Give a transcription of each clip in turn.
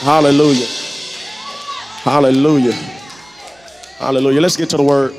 Hallelujah. Hallelujah. Hallelujah. Let's get to the word.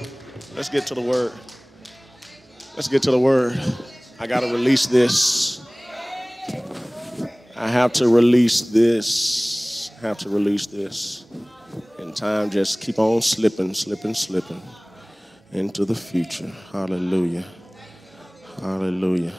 Let's get to the word. Let's get to the word. I got to release this. I have to release this. I have to release this. And time just keep on slipping, slipping, slipping into the future. Hallelujah. Hallelujah.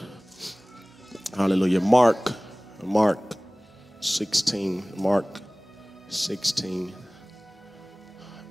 Hallelujah. Mark, Mark 16. Mark 16.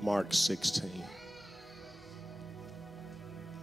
Mark 16.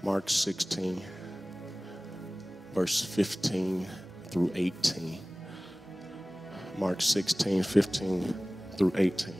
Mark 16, verse 15 through 18. Mark 16, 15 through 18.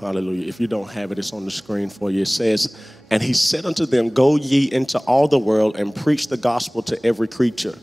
Hallelujah. If you don't have it, it's on the screen for you. It says, And he said unto them, Go ye into all the world and preach the gospel to every creature.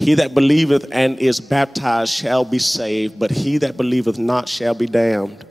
He that believeth and is baptized shall be saved, but he that believeth not shall be damned.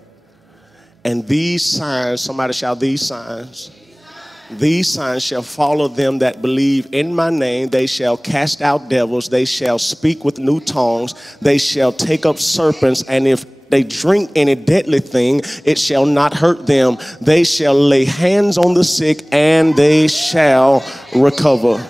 And these signs, somebody shout, These signs. These signs shall follow them that believe in my name. They shall cast out devils. They shall speak with new tongues. They shall take up serpents. And if they drink any deadly thing, it shall not hurt them. They shall lay hands on the sick and they shall recover.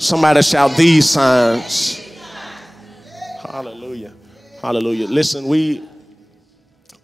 Somebody shout these signs. Hallelujah. Hallelujah. Listen, we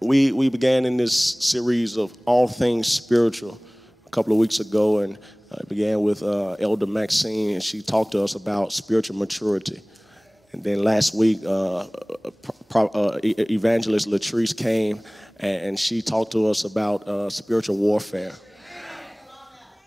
we we began in this series of all things spiritual a couple of weeks ago, and uh, began with uh, Elder Maxine, and she talked to us about spiritual maturity. And then last week, uh, Pro, uh, Evangelist Latrice came, and, she talked to us about uh, spiritual warfare.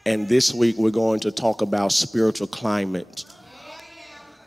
And this week, we're going to talk about spiritual climate.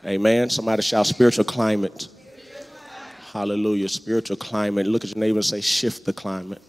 Amen. Somebody shout spiritual climate. Hallelujah. Spiritual climate. Look at your neighbor and say, shift the climate.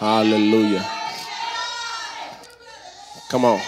Hallelujah. Come on.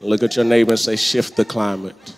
Look at your neighbor and say, shift the climate.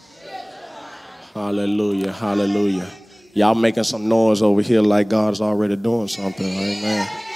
Hallelujah. Hallelujah. Y'all making some noise over here like God's already doing something. Amen.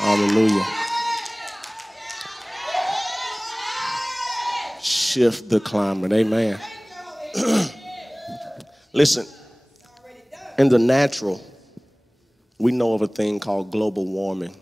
Hallelujah. Shift the climate. Amen. Listen, in the natural, we know of a thing called global warming.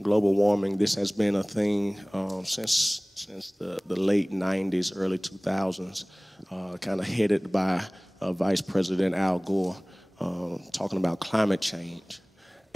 Global warming, this has been a thing um, since, since the, the late 90s, early 2000s, uh, kind of headed by uh, Vice President Al Gore, uh, talking about climate change.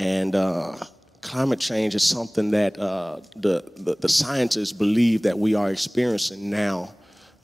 And uh, climate change is something that uh, the, the, the, scientists believe that we are experiencing now,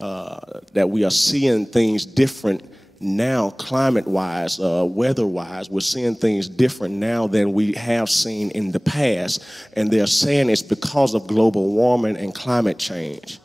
uh, that we are seeing things different now, climate wise, uh, weather wise, we're seeing things different now than we have seen in the past. And they're saying it's because of global warming and climate change.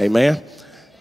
Amen?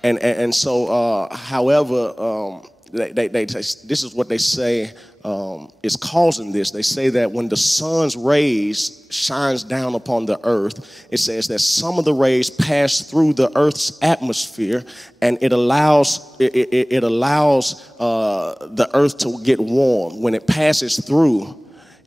And, and, and so, uh, however, um, they, they, they, this is what they say um, is causing this. They say that when the sun's rays shines down upon the earth, it says that some of the rays pass through the earth's atmosphere, and it allows it, it, it allows uh, the earth to get warm. When it passes through,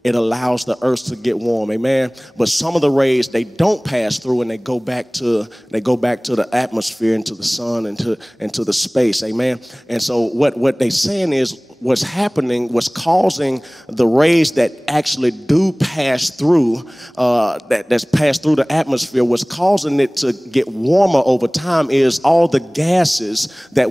it allows the earth to get warm amen? But some of the rays they don't pass through and they go back to they go back to the atmosphere into the sun and to into the space amen? And so what what they're saying is what's happening was causing the rays that actually do pass through uh, that, that's passed through the atmosphere was causing it to get warmer over time is all the gases that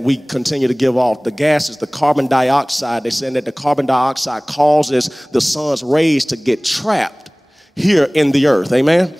we continue to give off. The gases the carbon dioxide they're saying that the carbon dioxide causes the sun's rays to get trapped here in the earth. Amen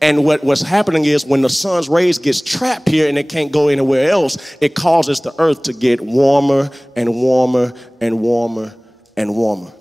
and what, what's happening is when the sun's rays gets trapped here and it can't go anywhere else, it causes the earth to get warmer and warmer and warmer and warmer.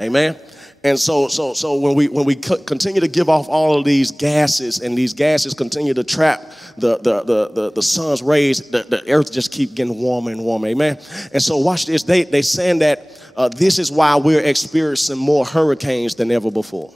Amen. And so, so, so when we when we continue to give off all of these gases, and these gases continue to trap the the the the, the sun's rays, the, the earth just keep getting warmer and warmer. Amen. And so, watch this. They they saying that uh, this is why we're experiencing more hurricanes than ever before.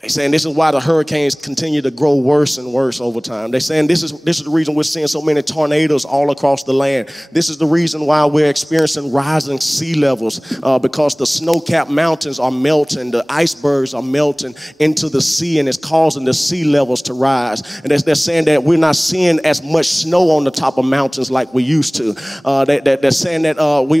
They're saying this is why the hurricanes continue to grow worse and worse over time. They're saying this is, this is the reason we're seeing so many tornadoes all across the land. This is the reason why we're experiencing rising sea levels uh, because the snow capped mountains are melting, the icebergs are melting into the sea, and it's causing the sea levels to rise. And they're, they're saying that we're not seeing as much snow on the top of mountains like we used to. Uh, they, are saying that uh, we,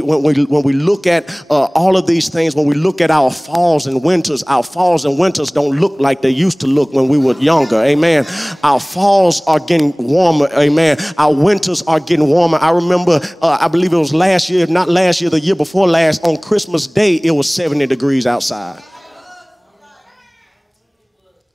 when, we, when we look at uh, all of these things, when we look at our falls and winters, our falls and winters don't look like they used to look when we were younger. Amen. Our falls are getting warmer. Amen. Our winters are getting warmer. I remember, uh, I believe it was last year, not last year, the year before last, on Christmas Day, it was 70 degrees outside.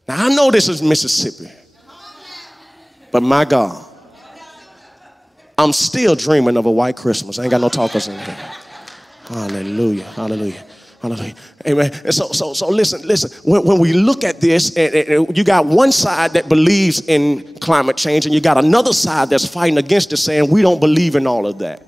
Now, I know this is Mississippi, but my God, I'm still dreaming of a white Christmas. I ain't got no talkers in here. Hallelujah. Hallelujah. Hallelujah. Amen. And so, so, so listen, listen. When, when we look at this, and, and you got one side that believes in climate change, and you got another side that's fighting against it, saying we don't believe in all of that.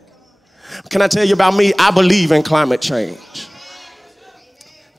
Can I tell you about me? I believe in climate change.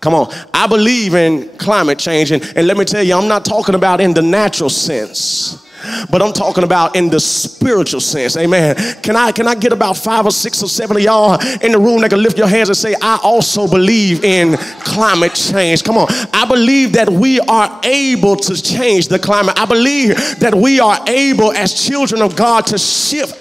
Come on. I believe in climate change. And, and let me tell you, I'm not talking about in the natural sense but I'm talking about in the spiritual sense. Amen. Can I can I get about five or six or seven of y'all in the room that can lift your hands and say, I also believe in climate change. Come on. I believe that we are able to change the climate. I believe that we are able as children of God to shift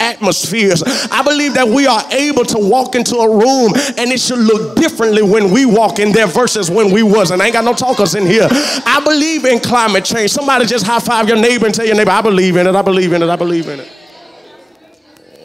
atmospheres. I believe that we are able to walk into a room and it should look differently when we walk in there versus when we wasn't. I ain't got no talkers in here. I believe in climate change. Somebody just high five your neighbor and tell your neighbor, I believe believe in it. I believe in it. I believe in it.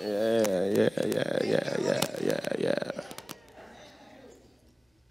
Yeah, yeah, yeah, yeah, yeah, yeah.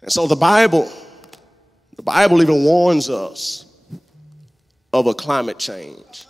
And so the Bible, the Bible even warns us of a climate change.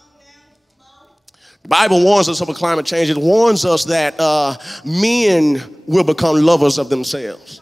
The Bible warns us of a climate change. It warns us that uh, men will become lovers of themselves.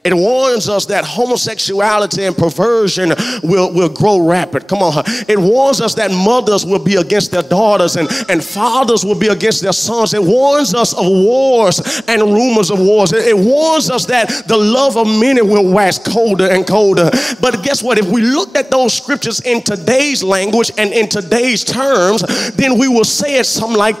It warns us that homosexuality and perversion will, will grow rapid. Come on. It warns us that mothers will be against their daughters and, and fathers will be against their sons. It warns us of wars and rumors of wars. It, it warns us that the love of many will wax colder and colder. But guess what? If we look at those scriptures in today's language and in today's terms, then we will say it something like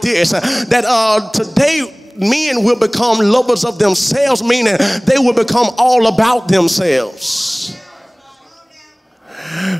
this that uh, today men will become lovers of themselves, meaning they will become all about themselves.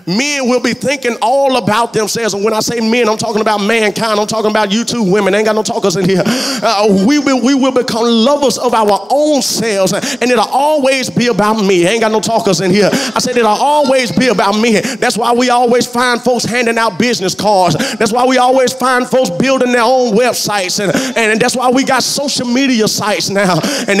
Men will be thinking all about themselves. And when I say men, I'm talking about mankind. I'm talking about you two women. Ain't got no talkers in here. Uh, we, will, we will become lovers of our own selves. And it'll always be about me. Ain't got no talkers in here. I said it'll always be about me. That's why we always find folks handing out business cards. That's why we always find folks building their own websites. And, and that's why we got social media sites now. And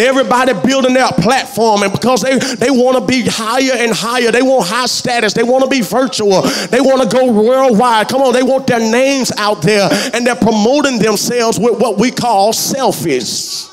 everybody building their platform. And because they, they want to be higher and higher, they want high status. They want want to be virtual. They want to go worldwide. Come on, they want their names out there and they're promoting themselves with what we call selfies.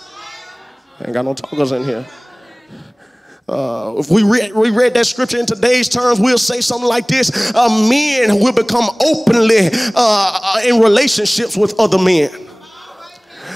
Ain't got no talkers in here. Uh, if we read, we read that scripture in today's terms, we'll say something like this uh, Men will become openly uh, in relationships with other men.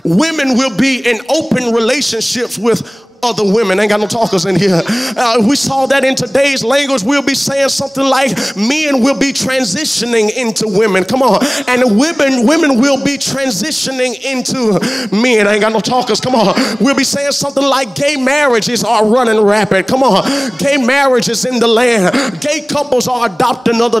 Women will be in open relationships with other women. Ain't got no talkers in here. Uh, we saw that in today's language. We'll be saying something like men will be transitioning into women. Come on. And women, women will be transitioning into men. I ain't got no talkers. Come on. We'll be saying something like gay marriages are running rapid. Come on. Gay marriages in the land. Gay couples are adopting other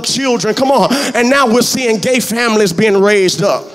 children. Come on. And now we're seeing gay families being raised up.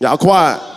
Y'all quiet.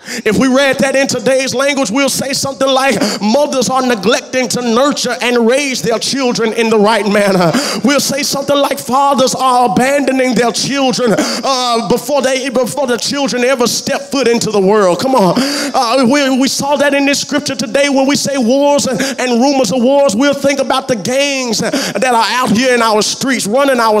If we read that in today's language, we'll say something like mothers are neglecting to nurture and raise their children in the right manner. We'll say something like fathers are abandoning their children uh, before they before the children ever step foot into the world. Come on, uh, we, we saw that in this scripture today when we say wars and, and rumors of wars. We'll think about the gangs that are out here in our streets, running our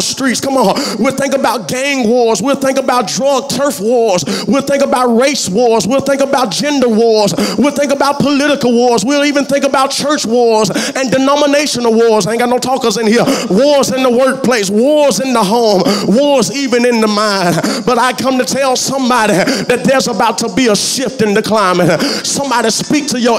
streets. Come on, we'll think about gang wars. We'll think about drug turf wars. We'll think about race wars. We'll think about gender wars. We'll think about political wars. We'll even think about church wars and denominational wars. I ain't got no talkers in here. Wars in the workplace, wars in the home, wars even in the mind. But I come to tell somebody that there's about to be a shift in the climate. Somebody speak to your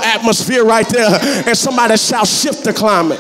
atmosphere right there and somebody shall shift the climate.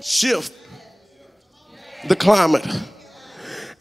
shift the climate.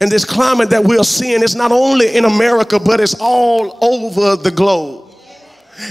And this climate that we're seeing is not only in America, but it's all over the globe.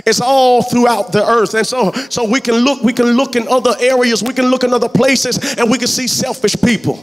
It's all throughout the earth. And so, so we can look, we can look in other areas, we can look in other places, and we can see selfish people.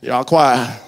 Y'all quiet.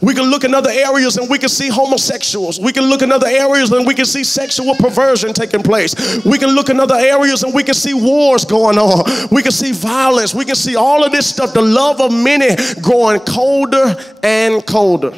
We can look in other areas and we can see homosexuals. We can look in other areas and we can see sexual perversion taking place. We can look in other areas and we can see wars going on. We can see violence. We can see all of this stuff. The love of many growing colder and colder.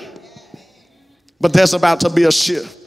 But there's about to be a shift.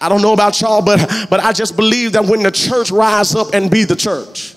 I don't know about y'all, but, but I just believe that when the church rise up and be the church,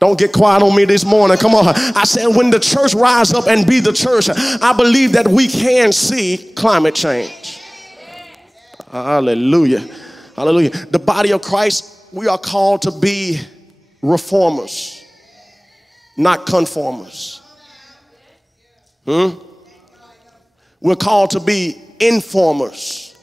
don't get quiet on me this morning. Come on. I said, when the church rise up and be the church, I believe that we can see climate change. Hallelujah. Hallelujah. The body of Christ, we are called to be reformers, not conformers. Hmm? We're called to be informers,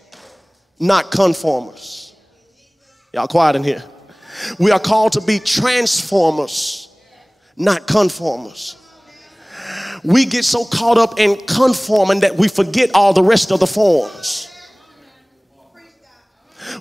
not conformers. Y'all quiet in here. We are called to be transformers, not conformers. We get so caught up in conforming that we forget all the rest of the forms.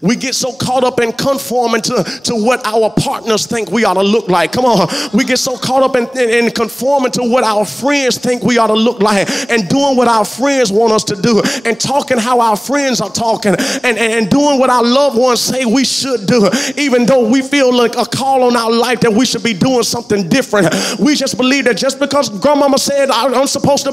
We get so caught up in conforming to, to what our partners think we ought to look like. Come on. We get so caught up in, in, in, conforming to what our friends think we ought to look like and doing what our friends want us to do and talking how our friends are talking and, and, and doing what our loved ones say we should do, even though we feel like a call on our life that we should be doing something different. We just believe that just because grandmama said I'm supposed to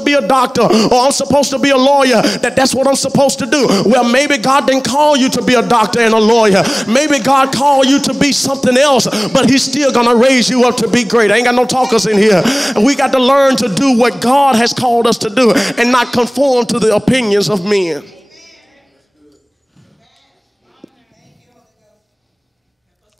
be a doctor or I'm supposed to be a lawyer, that that's what I'm supposed to do. Well, maybe God didn't call you to be a doctor doctor and a lawyer. Maybe God called you to be something else, but He's still gonna raise you up to be great. I ain't got no talkers in here. And we got to learn to do what God has called us to do and not conform to the opinions of men.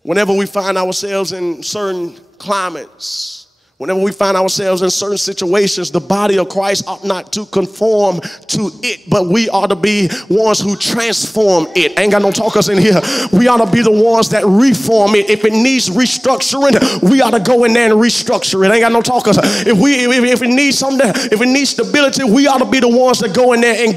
Whenever we find ourselves in certain climates, Whenever we find ourselves in certain situations, the body of Christ ought not to conform to it, but we ought to be ones who transform it. Ain't got no talkers in here. We ought to be the ones that reform it. If it needs restructuring, we ought to go in there and restructure it. Ain't got no talkers. If we if, if it needs something, if it needs stability, we ought to be the ones that go in there and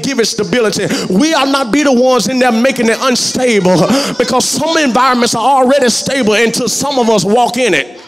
give it stability. We ought not be the ones in there making it unstable because some environments are already stable until some of us walk in it.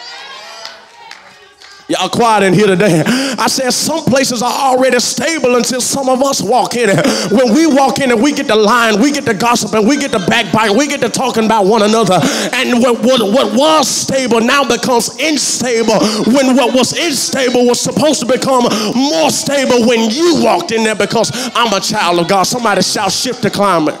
Y'all quiet in here today. I said some places are already stable until some of us walk in. When we walk in and we get to lying, we get to gossip, and we get to backbite, we get to talking about one another. And what, what, what was stable now becomes unstable. When what was unstable was supposed to become more stable when you walked in there because I'm a child of God. Somebody shout, shift the climate.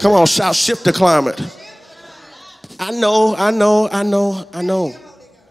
Come on, shout, shift the climate. I know, I know, I know, I know.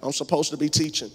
I'm supposed to be teaching.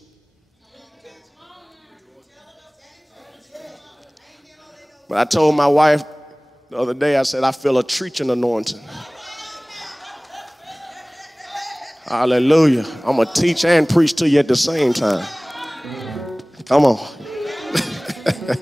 But I told my wife the other day, I said, I feel a preaching anointing. Hallelujah. I'm going to teach and preach to you at the same time. Come on.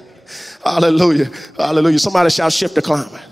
Hallelujah. Hallelujah. Somebody shout, shift the climate.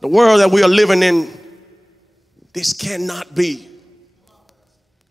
The world that we are living in this cannot be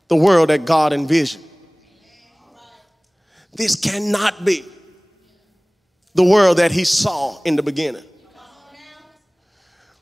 the world that God envisioned. This cannot be the world that He saw in the beginning.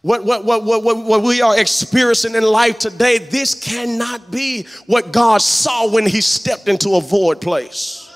What, what, what, what, what, we are experiencing in life today, this cannot be what God saw when He stepped into a void place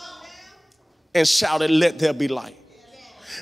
and shouted, Let there be light.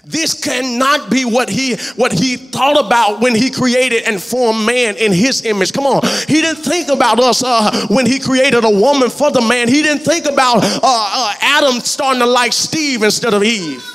This cannot be what he what he thought about when he created and formed man in his image. Come on, he didn't think about us uh, when he created a woman for the man. He didn't think about uh, uh, Adam starting to like Steve instead of Eve.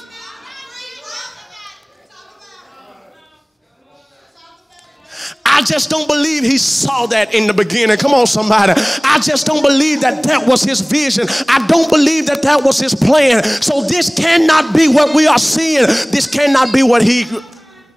I just don't believe he saw that in the beginning. Come on, somebody. I just don't believe that that was his vision. I don't believe that that was his plan. So this cannot be what we are seeing. This cannot be what he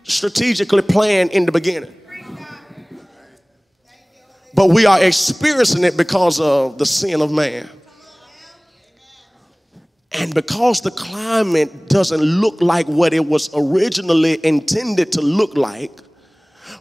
strategically planned in the beginning. But we are experiencing it because of the sin of man. And because the climate doesn't look like what it was originally intended to look like,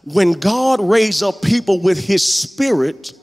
when God raised up people with his spirit,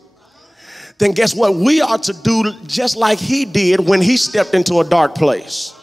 then guess what? We are to do just like he did when he stepped into a dark place.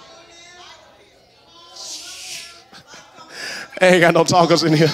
ain't got no talkers in here.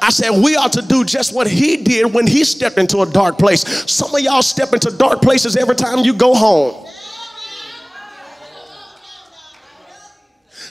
I said, we ought to do just what he did when he stepped into a dark place. Some of y'all step into dark places every time you go home.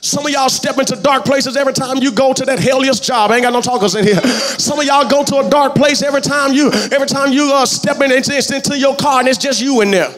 Some of y'all step into dark places every time you go to that hellish job. I ain't got no talkers in here. Some of y'all go to a dark place every time you every time you uh, step in, into, into your car and it's just you in there.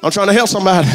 I'm trying to help somebody.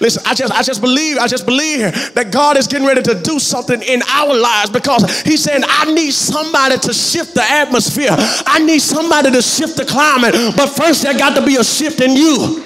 Listen, I just, I just believe, I just believe that God is getting ready to do something in our lives because He's saying, I need somebody to shift the atmosphere. I need somebody to shift the climate. But first, there got to be a shift in you.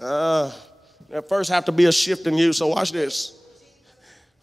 Uh, there first have to be a shift in you. So watch this.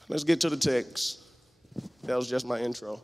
Let's get to the text. That was just my intro.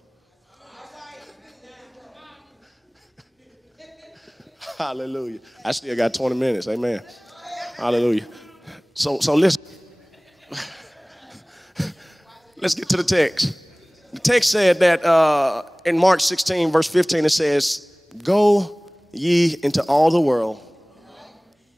Hallelujah. I still got 20 minutes. Amen. Hallelujah. So, so listen. Let's get to the text. The text said that uh, in Mark 16, verse 15, it says, Go ye into all the world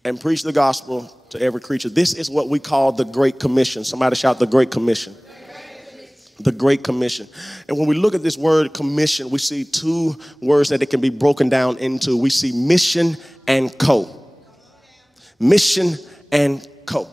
and preach the gospel to every creature. This is what we call the Great Commission. Somebody shout the Great Commission the Great Commission. And when we look at this word commission, we see two words that it can be broken down into. We see mission and co. Mission and co.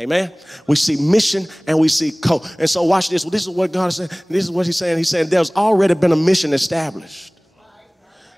Amen. We see mission and we see co. And so watch this. Well, this is what God is saying. This is what He's saying. He's saying there's already been a mission established.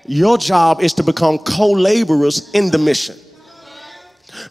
Your job is to become co-laborers in the mission.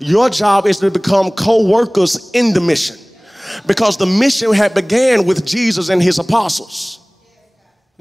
Your job is to become co-workers in the mission because the mission had began with Jesus and his apostles.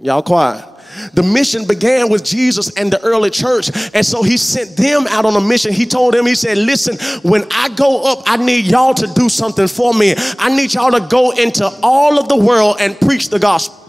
Y'all quiet. The mission began with Jesus and the early church. And so he sent them out on a mission. He told them, he said, listen, when I go up, I need y'all to do something for me. I need y'all to go into all of the world and preach the gospel.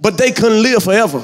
But they couldn't live forever.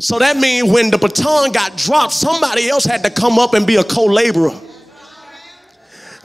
So that means when the baton got dropped, somebody else had to come up and be a co laborer.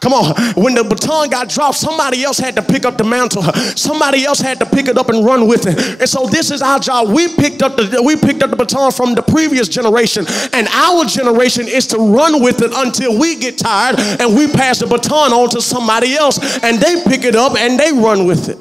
Come on. When the baton got dropped, somebody else had to pick up the mantle. Somebody else had to pick it up and run with it. And so this is our job. We picked up the we picked up the baton from the previous generation, and our generation is to run with it until we get tired and we pass the baton on to somebody else, and they pick it up and they run with it.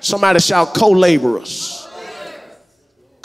Somebody shout co-laborers.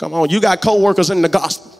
Come on, you got co-workers in the gospel.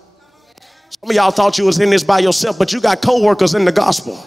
Some of y'all thought you was in this by yourself, but you got co-workers in the gospel.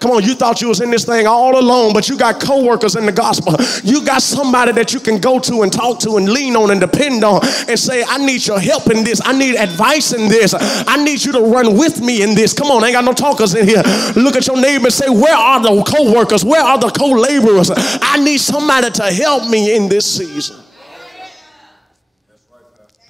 Come on, you thought you was in this thing all alone, but you got co-workers in the gospel. You got somebody that you can go to and talk to and lean on and depend on and say, I need your help in this. I need advice in this. I need you to run with me in this. Come on, I ain't got no talkers in here. Look at your neighbor and say, where are the co-workers? Where are the co-laborers? I need somebody to help me in this season.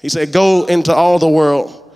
He said, Go into all the world.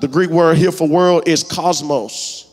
The Greek word here for world is cosmos.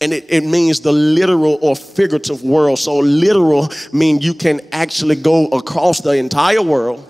And it, it means the literal or figurative world. So, literal means you can actually go across the entire world,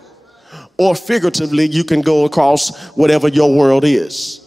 or figuratively, you can go across whatever your world is.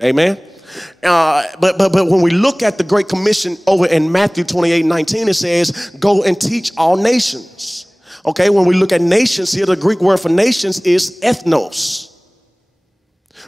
Amen. Uh, but, but, but when we look at the Great Commission over in Matthew 28 19, it says, Go and teach all nations. Okay, when we look at nations here, the Greek word for nations is ethnos,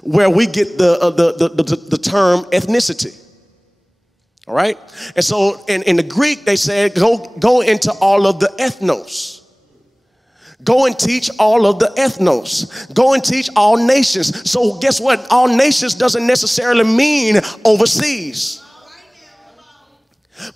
where we get the, uh, the, the, the, the, term ethnicity. All right? And so in, in the Greek, they said, go, go into all of the ethnos. Go and teach all of the ethnos. Go and teach all nations. So, guess what? All nations doesn't necessarily mean overseas.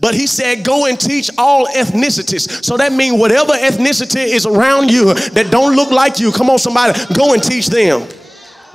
But he said, go and teach all ethnicities. So that means whatever ethnicity is around you that don't look like you, come on, somebody, go and teach them.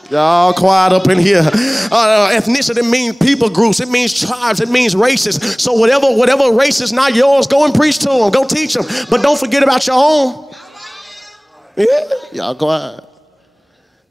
Y'all quiet up in here. Uh, ethnicity means people groups. It means tribes. It means races. So whatever whatever race is not yours, go and preach to them. Go teach them. But don't forget about your own. Yeah, y'all quiet.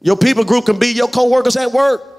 Your people group can be your co-workers at work.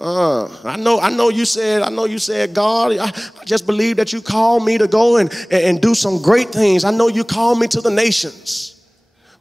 Uh, I know, I know you said, I know you said, God, I, I just believe that you called me to go and, and do some great things. I know you called me to the nations.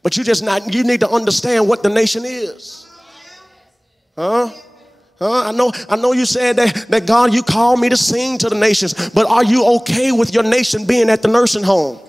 But you just not, you need to understand what the nation is. Huh? Huh? I know, I know you said that, that God, you called me to sing to the nations, but are you okay with your nation being at the nursing home?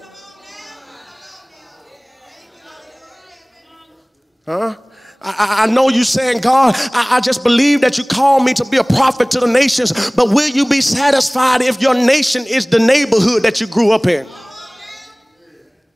Huh? I, I, know you saying, God, I, I just believe that you called me to be a prophet to the nations, but will you be satisfied if your nation is the neighborhood that you grew up in?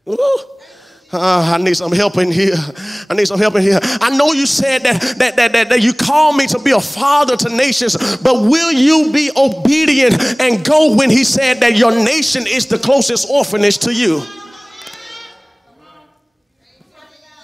Ooh. Uh, I need some help in here. I need some help in here. I know you said that, that, that, that, that you called me to be a father to nations, but will you be obedient and go when he said that your nation is the closest orphanage to you?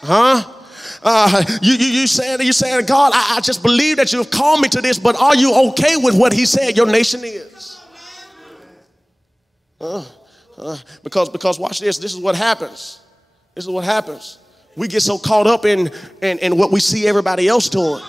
Huh? Uh, you, you, you said, you said, God, I, I just believe that you've called me to this, but are you okay with what he said your nation is? Uh, uh, because, because watch this, this is what happens. This is what happens. We get so caught up in, in, in what we see everybody else doing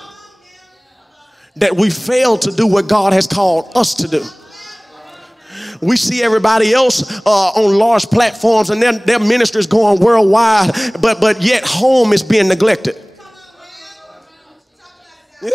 that we fail to do what God has called us to do. We see everybody else uh, on large platforms and their, their ministries going worldwide, but, but yet home is being neglected. Yeah.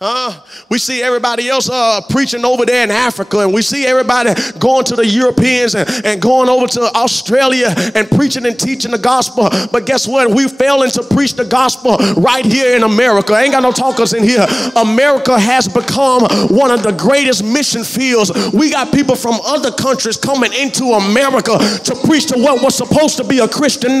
Uh, we see everybody else uh, preaching over there in Africa, and we see everybody going to the Europeans and, and going over to Australia and preaching and teaching the gospel. But guess what? We failing to preach the gospel right here in America. Ain't got no talkers in here. America has become one of the greatest mission fields. We got people from other countries coming into America to preach to what was supposed to be a Christian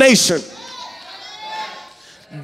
nation.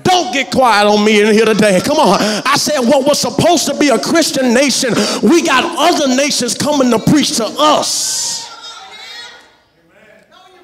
Don't get quiet on me in here today. Come on. I said what was supposed to be a Christian nation, we got other nations coming to preach to us.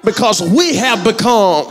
Because we have become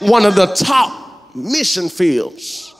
one of the top mission fields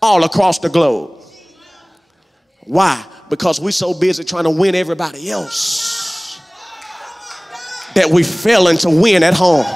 all across the globe. Why? Because we're so busy trying to win everybody else that we failing to win at home.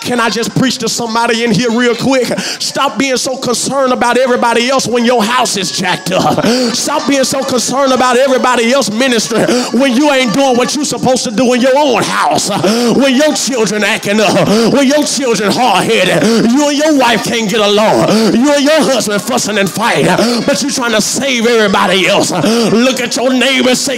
Can I just preach to somebody in here real quick? Stop being so concerned about everybody else when your house is jacked up. Stop being so concerned about everybody else ministry when you ain't doing what you're supposed to do in your own house. When your children acting up, when your children hard-headed, you and your wife can't get along. You and your husband fussing and fighting, but you trying to save everybody else. Look at your neighbor and say,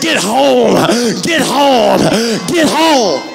get home, get home, get home.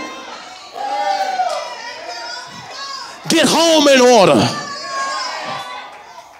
Get home in order.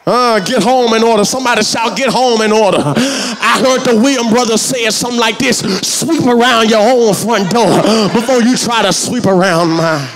Uh, get home in order. Somebody shout, get home in order. I heard the William brothers say something like this sweep around your own front door before you try to sweep around mine.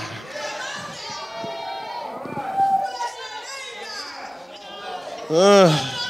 Uh,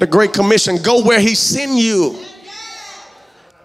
the Great Commission go where He send you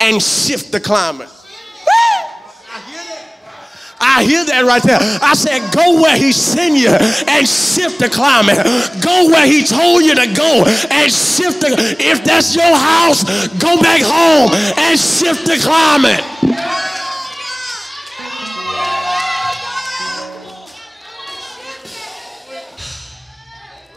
and shift the climate. I hear that right there. I said, go where he sent you and shift the climate. Go where he told you to go and shift the. If that's your house, go back home and shift the climate.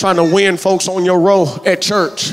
Trying to win folks on your row at church.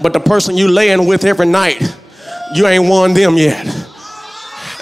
But the person you laying with every night, you ain't won them yet.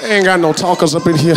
ain't got no talkers up in here.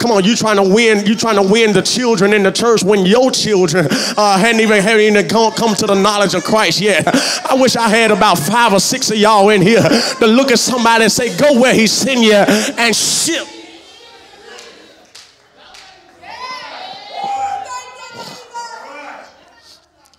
Come on, you trying to win, you trying to win the children in the church when your children uh, hadn't even, hadn't even come to the knowledge of Christ yet. I wish I had about five or six of y'all in here to look at somebody and say, go where he sent you and ship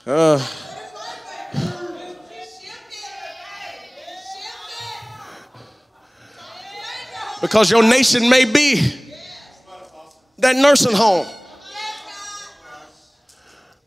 Uh, because your nation may be that nursing home.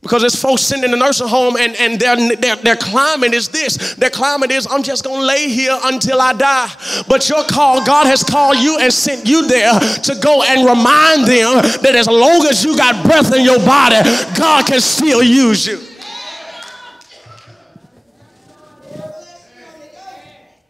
Because there's folks sitting in the nursing home and, and their, their, their climate is this. Their climate is, I'm just going to lay here until I die. But your call, God has called you and sent you there to go and remind them that as long as you got breath in your body, God can still use you.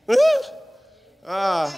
Ah. Uh.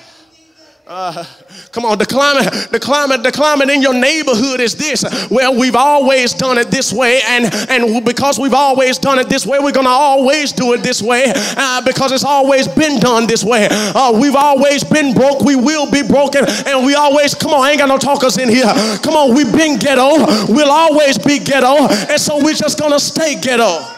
Uh, come on, the climate, the climate, the climate in your neighborhood is this. Well, we've always done it this way, and and because we've always done it this way, we're gonna always do it this way uh, because it's always been done this way. Uh, we've always been broke. We will be broken, and we always come on. I ain't got no talkers in here. Come on, we've been ghetto. We'll always be ghetto, and so we're just gonna stay ghetto.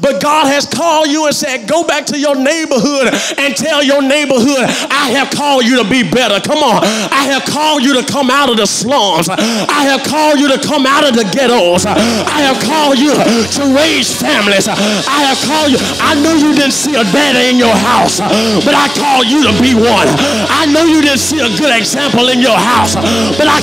But God has called you and said, Go back to your neighborhood and tell your neighborhood, I have called you to be better. Come on. I have called you to come out of the slums. I have called you to come out of the ghettos. I have called you to raise families. I have called you. I know you didn't see a daddy in your house, but I called you to be one. I know you didn't see a good example in your house, but I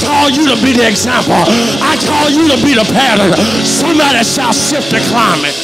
called you to be the example. I call you to be the pattern. Somebody shall shift the climate.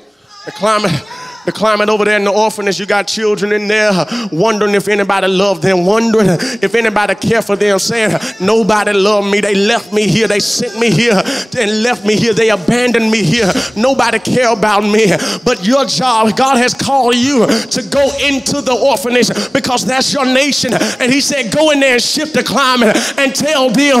The climate the climate over there in the orphanage, you got children in there wondering if anybody loved them, wondering if anybody cared for them, saying, Nobody loved me. They left me here. They sent me here and left me here. They abandoned me here. Nobody care about me. But your job, God has called you to go into the orphanage because that's your nation. And He said, Go in there and shift the climate and tell them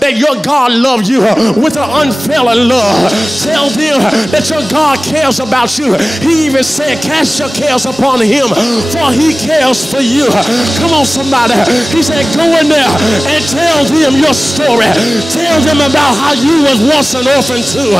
that your God loves you with an unfailing love. Tell them that your God cares about you. He even said, Cast your cares upon him, for he cares for you. Come on, somebody. He said, Go in there and tell them your story. Tell them about how you was once an orphan too.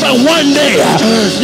But one day,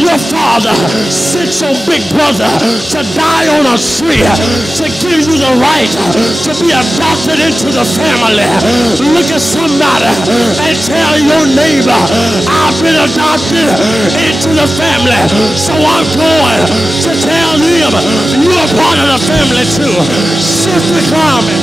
your father sent your big brother to die on a tree to give you the right to be adopted into the family. Look at somebody and tell your neighbor, I've been adopted into the family. So I'm going to tell them you're part of the family too. The climate.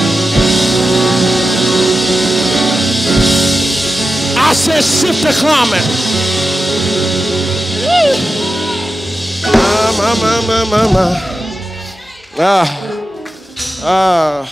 I said shift the climate. Ah, my, my, my, my, my. Ah, ah,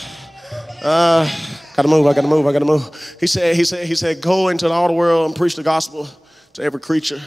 ah. Gotta move, I gotta move, I gotta move. He said, he said, he said, go into all the world and preach the gospel to every creature.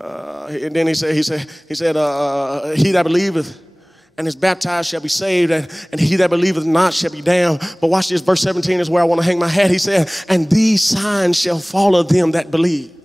Uh, and then he said, he said, he said, uh, uh, he that believeth and is baptized shall be saved, and, and he that believeth not shall be damned. But watch this, verse 17 is where I want to hang my hat. He said, and these signs shall follow them that believe.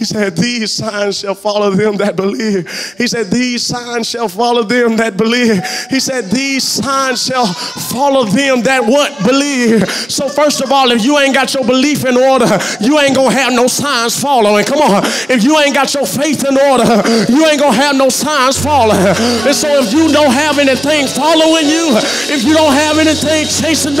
He said, These signs shall follow them that believe. He said, These signs shall follow them that believe. He said, These signs shall follow them that what? Believe. So, first of all, if you ain't got your belief in order, you ain't gonna have no signs following. Come on. If you ain't got your faith in order, you ain't gonna have no signs following. And so, if you don't have anything following you, if you don't have anything chasing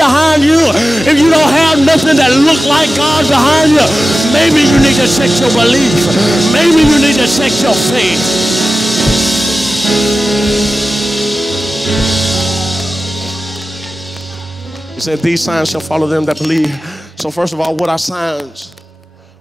behind you, if you don't have nothing that look like God behind you, maybe you need to check your belief. Maybe you need to check your faith. He said, These signs shall follow them that believe. So, first of all, what are signs?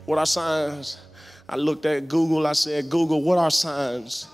What are signs? I looked at Google. I said, Google, what are signs?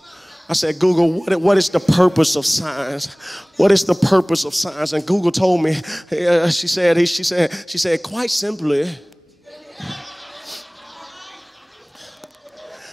I said, Google, what, what is the purpose of signs? What is the purpose of signs? And Google told me, uh, she said, she said, she said, quite simply,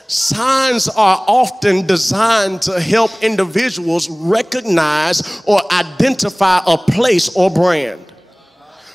Signs are often designed to help individuals recognize or identify a place or brand.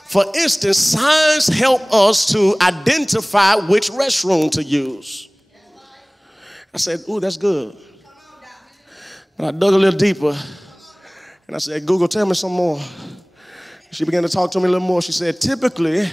For instance, signs help us to identify which restroom to use. I said, Ooh, that's good. But I dug a little deeper and I said, Google, tell me some more. She began to talk to me a little more. She said, typically,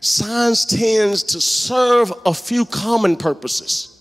signs tends to serve a few common purposes.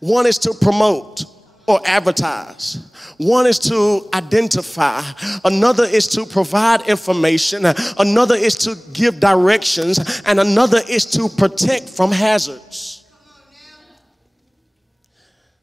One is to promote. or advertise. One is to identify, another is to provide information, another is to give directions, and another is to protect from hazards.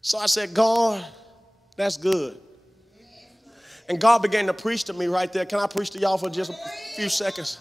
So I said, God, that's good. And God began to preach to me right there. Can I preach to y'all for just a few seconds?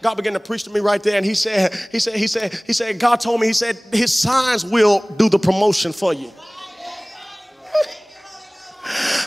God began to preach to me right there, and he said, he said, he said, he said, God told me, he said, his signs will do the promotion for you.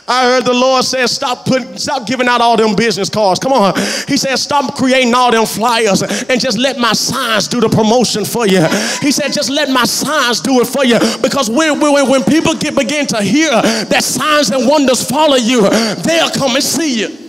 I heard the Lord say, stop putting, stop giving out all them business cards. Come on. He said, stop creating all them flyers and just let my signs do the promotion for you. He said, just let my signs do it for you. Because when, when, when people get begin to hear that signs and wonders follow you, they'll come and see you.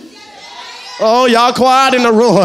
Oh, y'all quiet in the room.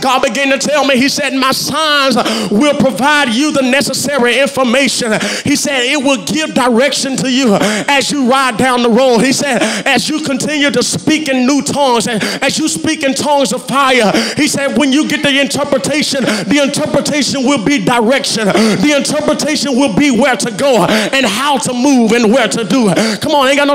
God began to tell me, He said, My signs will provide you the necessary information. He said, It will give direction to you as you ride down the road. He said, As you continue to speak in new tongues, and as you speak in tongues of fire, He said, When you get the interpretation, the interpretation will be direction. The interpretation will be where to go and how to move and where to do it. Come on, ain't got no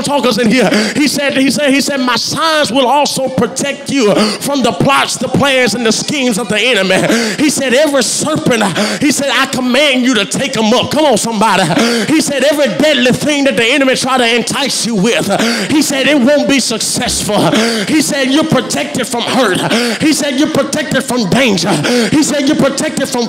talkers in here. He said, He said, He said, My signs will also protect you from the plots, the plans, and the schemes of the enemy. He said, Every serpent, he said, I command you to take them up. Come on, somebody. He said, Every deadly thing that the enemy try to entice you with, he said, It won't be successful. He said, You're protected from hurt. He said, You're protected from danger. He said, You're protected from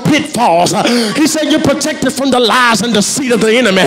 pitfalls. He said, You're protected from the lies and deceit of the enemy.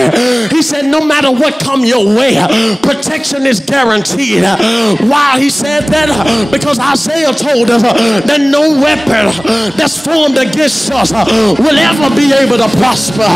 He said, No matter what come your way, protection is guaranteed. Why he said that? Because I Isaiah told us uh, that no weapon that's formed against us uh, will ever be able to prosper.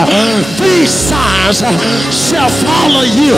These signs uh, shall follow you.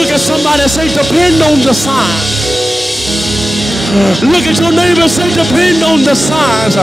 Look at somebody and say, depend on the signs. Look at your neighbor and say, depend on the signs.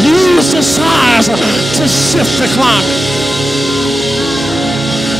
Use the signs to shift the climate.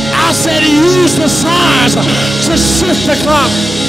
I said, use the signs to shift the climate.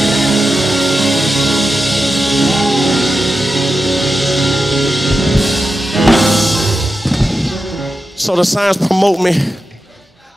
So the signs promote me.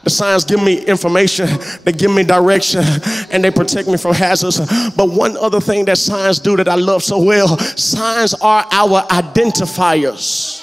The signs give me information, they give me direction, and they protect me from hazards. But one other thing that signs do that I love so well signs are our identifiers.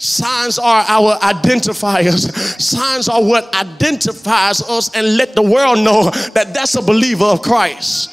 Signs are our identifiers. Signs are what identifies us and let the world know that that's a believer of Christ.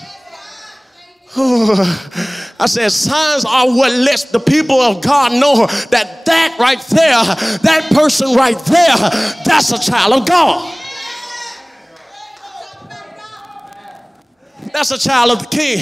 I said, signs are what lets the people of God know that that right there, that person right there, that's a child of God. That's a child of the king.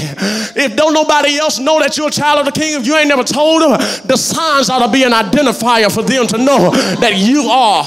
If don't nobody else know that you're a child of the king, if you ain't never told them, the signs ought to be an identifier for them to know that you are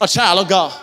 a child of God.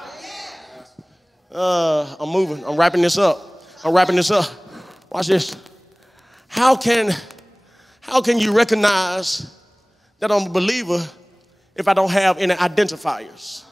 Uh, I'm moving. I'm wrapping this up. I'm wrapping this up. Watch this. How can, how can you recognize that I'm a believer if I don't have any identifiers?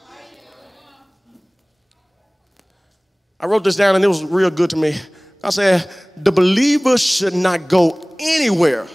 I wrote this down and it was real good to me. I said, the believer should not go anywhere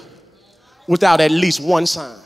without at least one sign.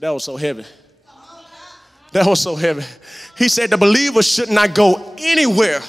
That was so heavy. That was so heavy. He said the believer should not go anywhere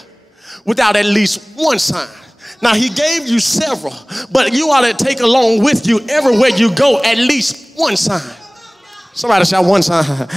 without at least one sign. Now, he gave you several, but you ought to take along with you everywhere you go at least one sign. Somebody shout one sign.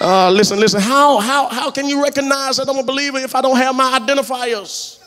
Uh, listen, listen. How, how, how can you recognize that I'm a believer if I don't have my identifiers?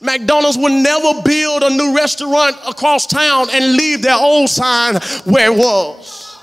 McDonald's would never build a new restaurant across town and leave their old sign where it was.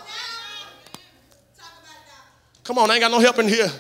Come on, I ain't got no help in here.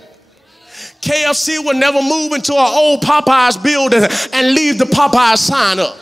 KFC would never move into an old Popeyes building and leave the Popeyes sign up.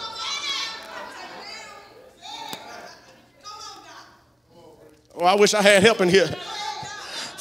Oh, I wish I had help in here.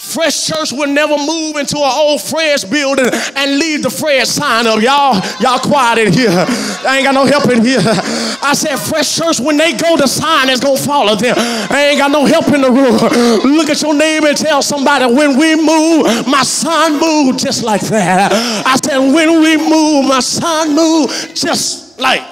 Fresh Church will never move into an old Fred's building and leave the Fred sign up. Y'all, y'all quiet in here. I ain't got no help in here. I said Fresh Church, when they go, the sign is gonna follow them. I ain't got no help in the room. Look at your neighbor and tell somebody, when we move, my son moved just like that. I said, when we move, my son moved just like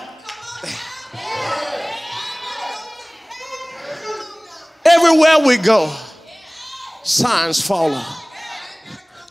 Everywhere we go signs follow.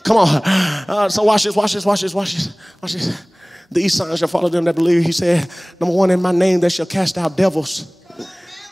Come on. Uh, so watch this, watch this, watch this, watch this, watch this. These signs shall follow them that believe. He said, number one, in my name they shall cast out devils.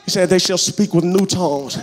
He said, they shall speak with new tongues.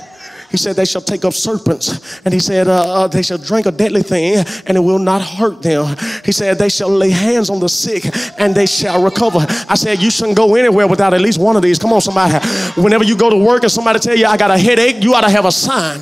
He said, they shall take up serpents. And he said, uh, uh, they shall drink a deadly thing and it will not hurt them. He said, they shall lay hands on the sick and they shall recover. I said, you shouldn't go anywhere without at least one of these. Come on, somebody. Whenever you go to work and somebody tell you, I got a headache, you ought to have a sign.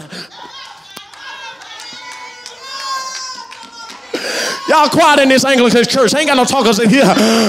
Y'all quiet in this Anglican church. Ain't got no talkers in here.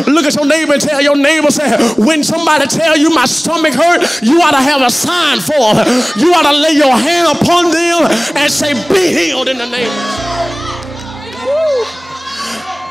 Look at your neighbor and tell your neighbor, say, when somebody tell you my stomach hurt, you ought to have a sign for them. You ought to lay your hand upon them and say, be healed in the name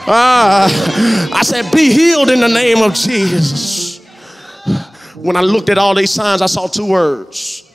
uh, I said, be healed in the name of Jesus. When I looked at all these signs, I saw two words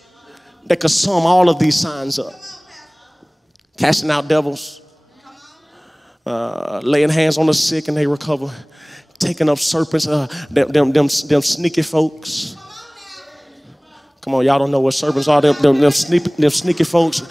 that could sum all of these signs up casting out devils, uh, laying hands on the sick and they recover, taking up serpents, uh, them, them, them, them sneaky folks. Come on, y'all don't know what serpents are. Them, them, them, sneaky, them sneaky folks,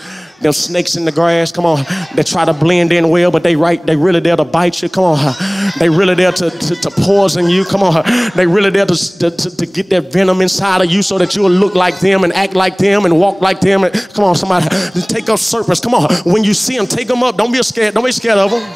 them snakes in the grass. Come on, they try to blend in well, but they right, they really there to bite you. Come on, they really there to, to, to poison you. Come on, they really there to, to, to, get that venom inside of you so that you'll look like them and act like them and walk like them. And, come on, somebody, take up serpents. Come on, when you see them, take them up. Don't be scared. Don't be scared of them.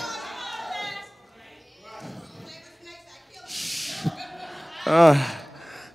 Uh,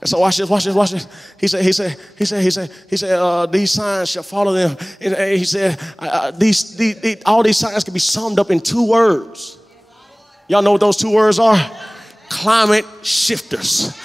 so watch this, watch this, watch this. He said, he said, he said, he said, he said, uh, these signs shall follow them. And he said, uh, uh, these, these, these, all these signs can be summed up in two words. Y'all know what those two words are? Climate shifters.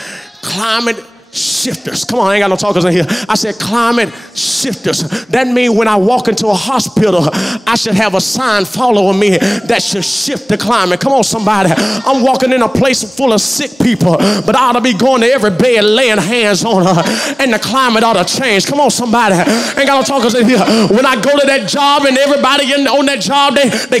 Climate shifters. Come on, I ain't got no talkers in here. I said climate shifters. That means when I walk into a hospital, I should have a sign following me that should shift the climate. Come on, somebody. I'm walking in a place full of sick people, but I ought to be going to every bed laying hands on her, and the climate ought to change. Come on, somebody. Ain't got no talkers in here. When I go to that job and everybody in, on that job, they, they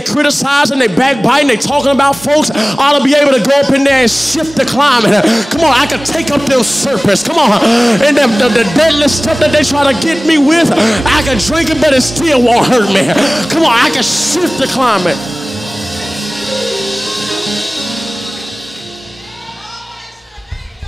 criticize and they backbite and they talking about folks, I ought to be able to go up in there and shift the climate. Come on, I can take up those serpents. Come on. And the, the, the deadly stuff that they try to get me with, I can drink it, but it still won't hurt me. Come on, I can shift the climate.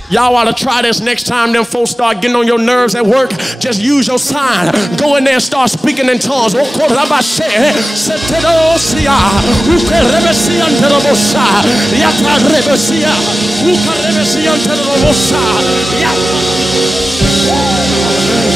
Y'all ought to try this next time them folks start getting on your nerves at work. Just use your sign. Go in there and start speaking in tongues. Oh,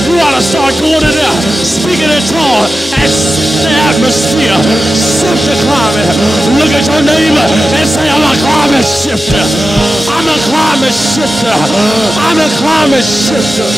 You ought to start going in there, speaking in tongues, and the atmosphere. Shift the climate. Look at your neighbor and say, I'm a climate shifter. I'm a climate shifter. I'm a climate shifter.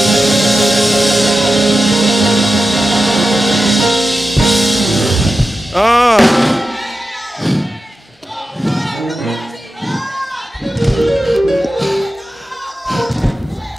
Ah.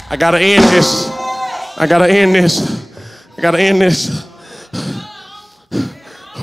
I gotta end this. I gotta end this. I gotta end this.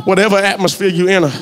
Whatever atmosphere you enter,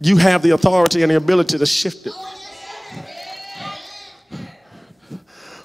you have the authority and the ability to shift it.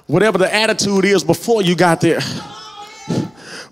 Whatever the attitude is before you got there,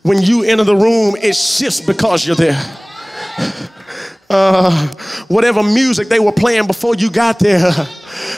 when you enter the room, it shifts because you're there. Uh, whatever music they were playing before you got there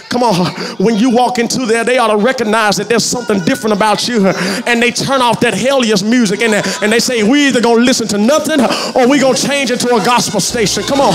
Come on, when you walk into there, they ought to recognize that there's something different about you. And they turn off that hellish music and, and they say, we either gonna listen to nothing or we gonna change it to a gospel station. Come on,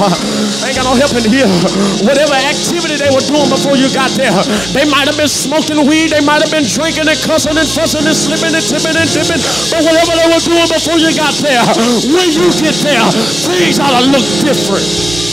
ain't got no help in here. Whatever activity they were doing before you got there, they might have been smoking weed, they might have been drinking and cussing and fussing and slipping and tipping and dipping. But whatever they were doing before you got there, when you get there, things ought to look different.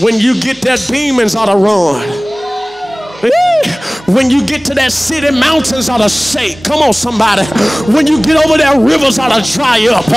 When you get there, demons ought to run. When you get to that city, mountains ought to shake. Come on, somebody. When you get over there, rivers ought to dry up.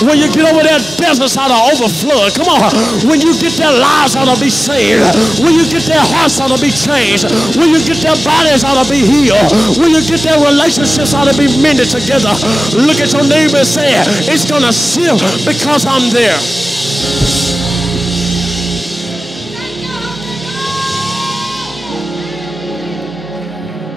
When you get over there, deserts ought to overflow. Come on. When you get there, lives ought to be saved. When you get there, hearts ought to be changed. When you get their bodies ought to be healed. When you get their relationships ought to be mended together. Look at your neighbor and say, it's going to shift because I'm there.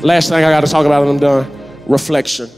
Last thing I got to talk about, and I'm done. Reflection.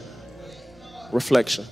Reflection.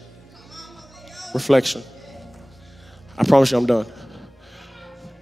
Reflection. I promise you I'm done.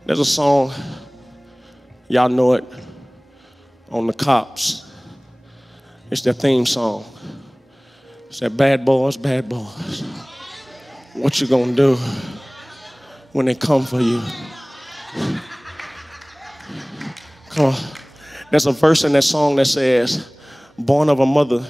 There's a song, y'all know it, on the cops. It's their theme song. It's that bad boys, bad boys. What you gonna do when they come for you? Come on. There's a verse in that song that says, born of a mother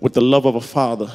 with the love of a father,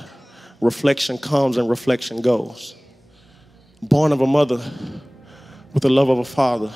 reflection comes and reflection goes. Born of a mother with the love of a father,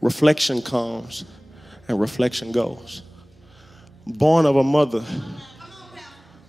reflection comes and reflection goes. Born of a mother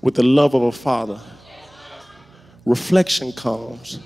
with the love of a father, reflection comes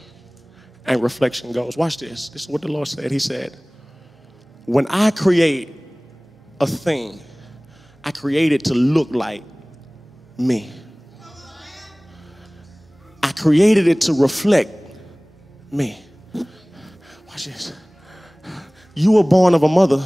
and reflection goes. Watch this. This is what the Lord said. He said, When I create a thing, I created to look like me. I created it to reflect me. Watch this. You were born of a mother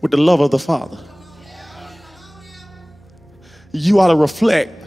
with the love of the Father. You ought to reflect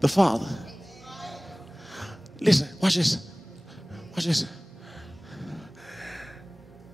the Father. Listen, watch this. Watch this.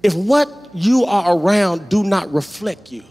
If what you are around do not reflect you,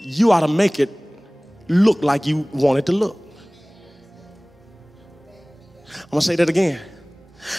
you ought to make it look like you want it to look. I'm gonna say that again.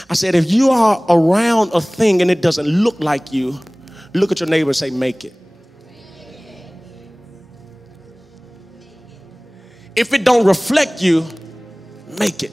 I said, if you are around a thing and it doesn't look like you, look at your neighbor and say, make it. If it don't reflect you, make it.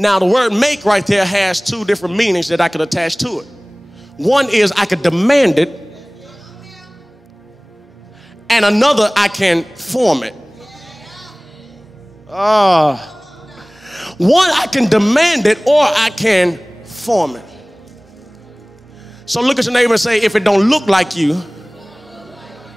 Now, the word make right there has two different meanings that I could attach to it. One is I could demand it, and another I can form it. Uh, one, I can demand it or I can form it. So look at your neighbor and say, if it don't look like you,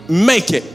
make it.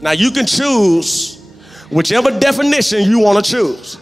Now you can choose whichever definition you want to choose.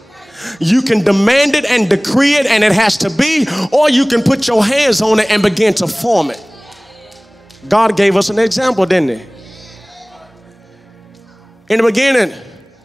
You can demand it and decree it and it has to be, or you can put your hands on it and begin to form it. God gave us an example, didn't he? In the beginning,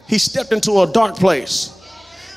he stepped into a dark place.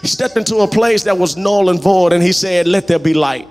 He stepped into a place that was null and void and he said, Let there be light.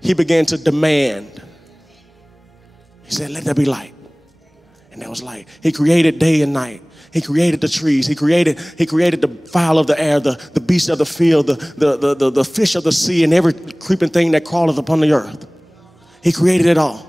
He began to demand. He said, Let there be light. And there was light. He created day and night. He created the trees. He created, he created the fowl of the air, the, the beast of the field, the, the, the, the, the fish of the sea, and every creeping thing that crawleth upon the earth. He created it all.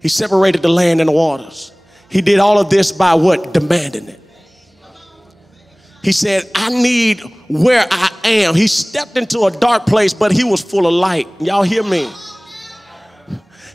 He separated the land and the waters. He did all of this by what? Demanding it. He said, I need where I am. He stepped into a dark place, but he was full of light. Y'all hear me?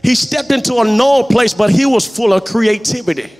He stepped into a null place, but he was full of creativity.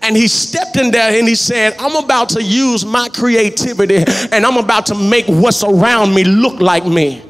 And he stepped in there and he said, I'm about to use my creativity and I'm about to make what's around me look like me.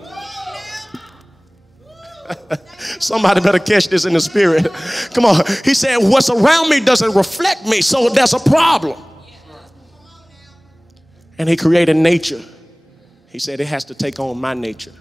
Somebody better catch this in the spirit. Come on. He said, What's around me doesn't reflect me, so that's a problem. And he created nature. He said, It has to take on my nature.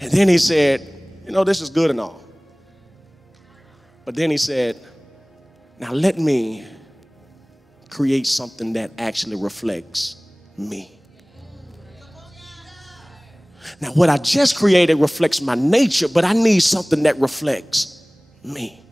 And then he said, You know, this is good and all. But then he said, Now let me create something that actually reflects me. Now, what I just created reflects my nature, but I need something that reflects me.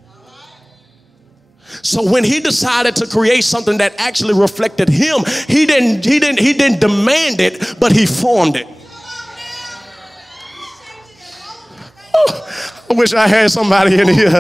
So when he decided to create something that actually reflected him, he didn't he didn't he didn't demand it, but he formed it. I wish I had somebody in here.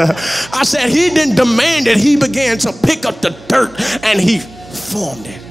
I said he didn't demand it, he began to pick up the dirt and he formed it.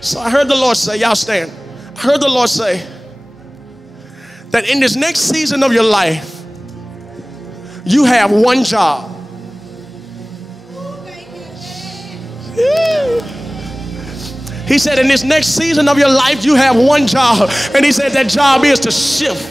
So I heard the Lord say, Y'all stand. I heard the Lord say that in this next season of your life, you have one job. He said, in this next season of your life, you have one job. And he said, that job is to shift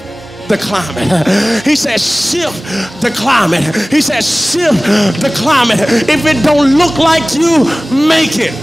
the climate. He said, shift the climate. He said, shift the climate. If it don't look like you, make it.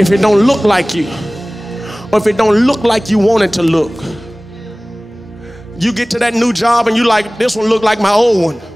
If it don't look like you, or if it don't look like you want it to look, you get to that new job and you like, this one look like my old one.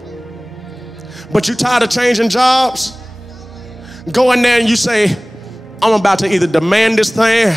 But you tired of changing jobs? Go in there and you say, I'm about to either demand this thing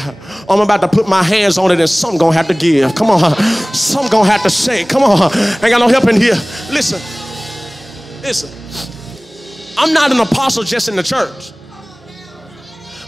or I'm about to put my hands on it and something gonna have to give. Come on. Something gonna have to shake. Come on. Ain't got no help in here. Listen. Listen. I'm not an apostle just in the church.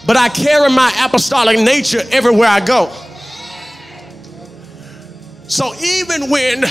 But I carry my apostolic nature everywhere I go. So even when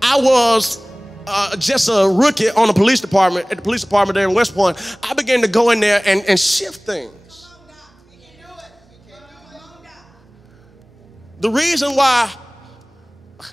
I was uh, just a rookie on the police department, at the police department there in West Point, I began to go in there and, and shift things. The reason why, I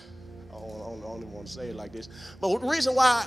don't, I don't even want to say it like this, but the reason why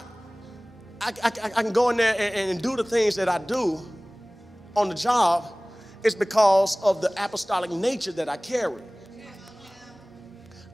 I, I, I can go in there and, and do the things that I do on the job is because of the apostolic nature that I carry.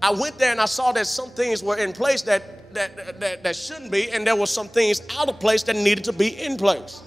I went there and I saw that some things were in place that, that, that, that shouldn't be, and there were some things out of place that needed to be in place.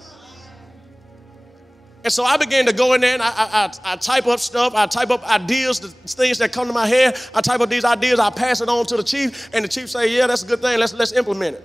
And so I began to go in there and I, I, I, type up stuff. I type up ideas, the things that come to my head. I type up these ideas. I pass it on to the chief, and the chief say, "Yeah, that's a good thing. Let's let's implement it."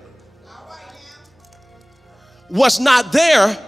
What's not there,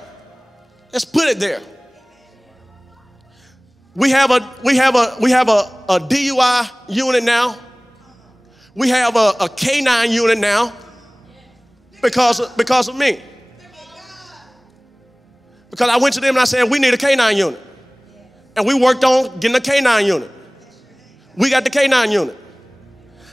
let's put it there. We have a we have a we have a, a DUI unit now. We have a, a K9 unit now because of, because of me. Because I went to them and I said, we need a K9 unit. And we worked on getting a K9 unit. We got the K9 unit.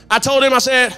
I told them, I said,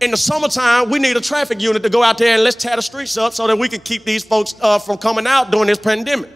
in the summertime, we need a traffic unit to go out there and let's tear the streets up so that we can keep these folks uh, from coming out during this pandemic.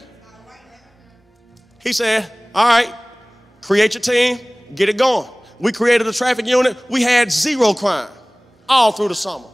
He said, all right, create your team, get it going. We created a traffic unit. We had zero crime all through the summer.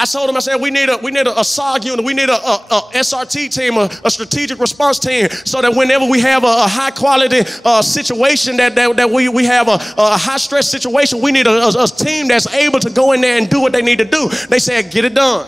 I told him, I said, we need a we need a, a SOG unit, we need a, a, a SRT team, a, a, strategic response team, so that whenever we have a, high quality uh, situation, that, that, that we, we have a, high stress situation, we need a, team that's able to go in there and do what they need to do. They said, get it done.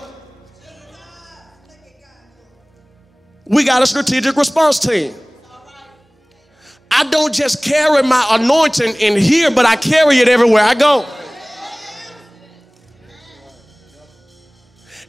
We got a strategic response team. I don't just carry my anointing in here, but I carry it everywhere I go.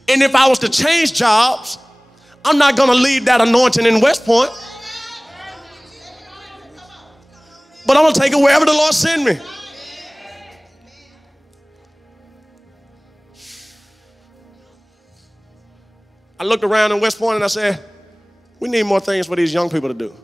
And if I was to change jobs, I'm not going to leave that anointing in West Point. But I'm going to take it wherever the Lord send me. I looked around in West Point and I said, we need more things for these young people to do.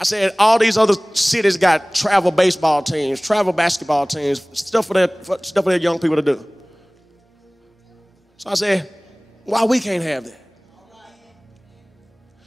I said, all these other cities got travel baseball teams, travel basketball teams, stuff for their, stuff for their young people to do. So I said, why we can't have that?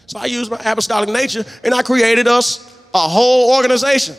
So I used my apostolic nature and I created us a whole organization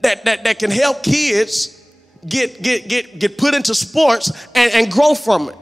that, that, that can help kids get, get, get, get put into sports and, and grow from it.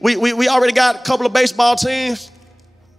We, we, we already got a couple of baseball teams.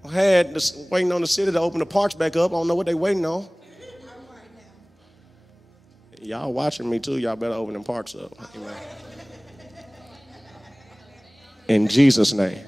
I had this, waiting on the city to open the parks back up. I don't know what they're waiting on. Y'all watching me too. Y'all better open them parks up. Amen. In Jesus' name.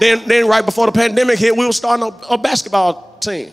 Then, then right before the pandemic hit, we were starting a, a basketball team.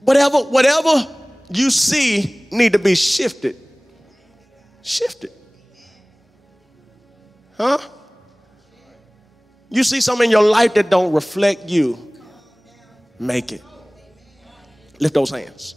Whatever, whatever you see need to be shifted. Shifted. Huh? You see something in your life that don't reflect you, make it. Lift those hands.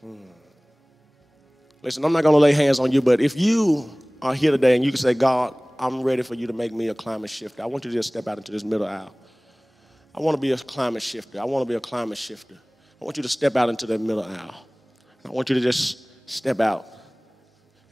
Hmm. Listen, I'm not going to lay hands on you, but if you are here today and you can say, God, I'm ready for you to make me a climate shifter, I want you to just step out into this middle aisle. I want to be a climate shifter. I want to be a climate shifter. I want you to step out into that middle aisle. I want you to just step out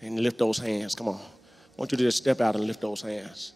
and lift those hands. Come on. I want you to just step out and lift those hands.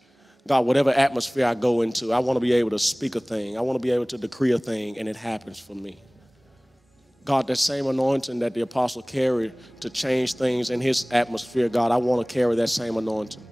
God, whatever atmosphere I go into, I want to be able to speak a thing. I want to be able to decree a thing, and it happens for me. God, that same anointing that the apostle carried to change things in his atmosphere, God, I want to carry that same anointing.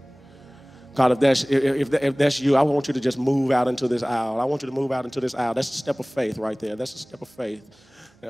God, if that's, if, if that's you, I want you to just move out into this aisle. I want you to move out into this aisle. That's a step of faith right there. That's a step of faith.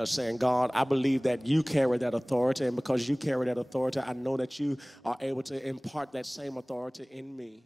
Saying, God, I believe that you carry that authority, and because you carry that authority, I know that you are able to impart that same authority in me.